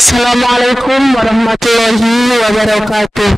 السلام عليكم ورحمة الله وبركاته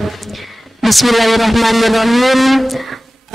بسم الله الرحمن الرحيم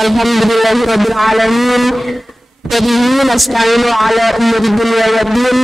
الحمد لله رب العالمين به نستعين على أمور الدنيا والدين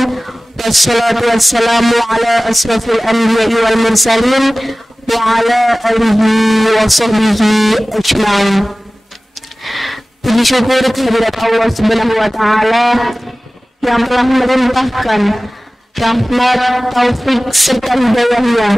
والصلاة والسلام على أشرف الأنبياء والمرسلين وعلى آله وصحبه أجمعين Puji syukur kehadirat Allah Subhanahu wa Ta'ala yang telah merintahkan rahmat, taufik serta hidayahnya.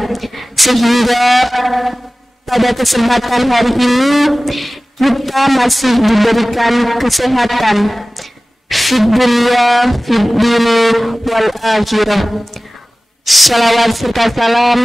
Sehingga pada kesempatan hari ini kita masih diberikan kesehatan. Fid dunya fid dini wal akhirah. Salawat serta salam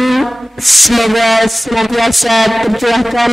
semoga senantiasa tercurahkan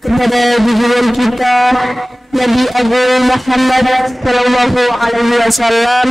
kepada junjungan kita Nabi Agung Muhammad Sallallahu Alaihi Wasallam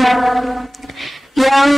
yang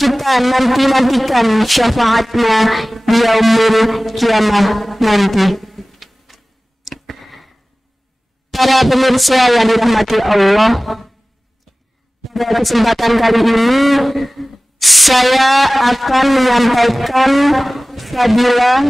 kita nanti-nantikan syafaatnya di yaumul kiamah nanti. Para pemirsa yang dirahmati Allah, pada kesempatan kali ini saya akan menyampaikan fadilah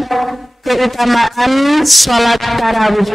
keutamaan sholat tarawih.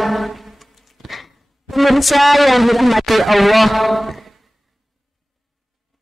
Pemirsa yang dirahmati Allah,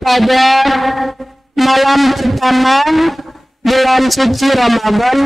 pada malam pertama bulan suci Ramadan,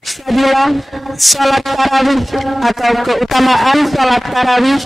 fadilah sholat tarawih atau keutamaan sholat tarawih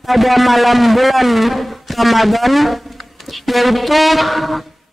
pada malam bulan Ramadan, yaitu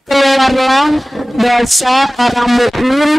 keluarlah dosa orang mukmin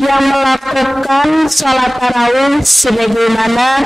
yang melakukan sholat tarawih sebagaimana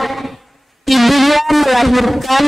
ibunya melahirkan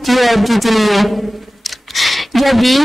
dia di dunia. Jadi,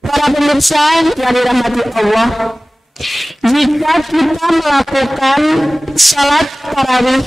para pemirsa yang dirahmati Allah, jika kita melakukan sholat tarawih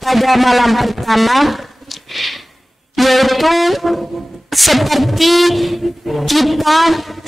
pada malam pertama, yaitu seperti kita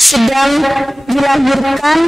sedang dilahirkan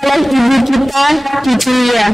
oleh ibu kita di dunia.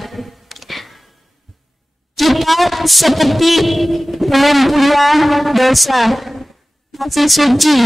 Kita seperti belum punya dosa, masih suci,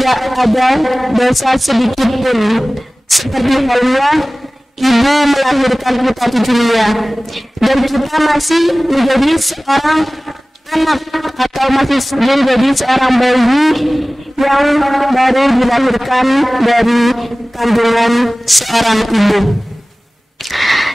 tidak ada dosa sedikit pun. Seperti halnya ibu melahirkan kita di dunia, dan kita masih menjadi seorang anak atau masih menjadi seorang bayi yang baru dilahirkan dari kandungan seorang ibu.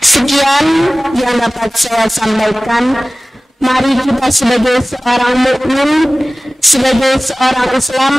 Sekian yang dapat saya sampaikan. Mari kita sebagai seorang mukmin, sebagai seorang Islam,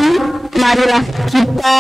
marilah kita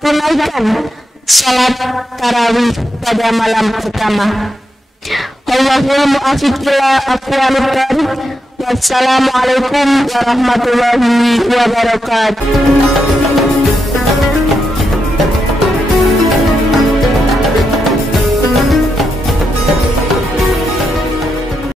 tunaikan salat tarawih pada malam pertama. Allahumma mu'afiq ila aqwamit Wassalamualaikum warahmatullahi wabarakatuh.